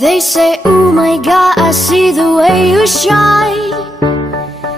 They say, oh my God, I see the way you shine.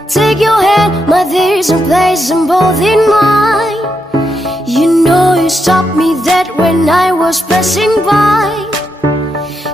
Take your hand, my dears, and place them both in mine. You know you stopped me dead when I was passing by.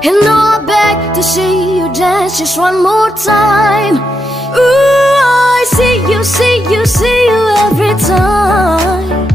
And now I beg to see you dance just one more time. Ooh, I see you, see you, see you every time.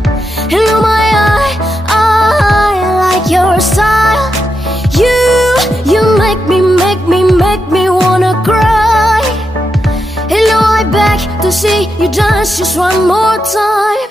And oh my, I, I like your style I see you dance just one more time